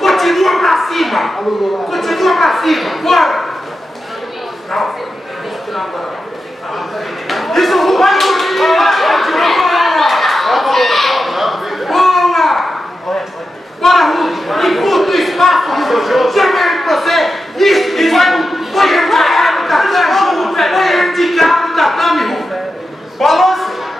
Continua pra cima! Continua pra cima! Bora!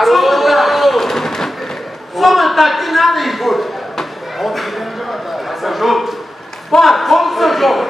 Parou! Só matar aqui nada injusto. Vamos pro jogo. Bora, vamos seu jogo.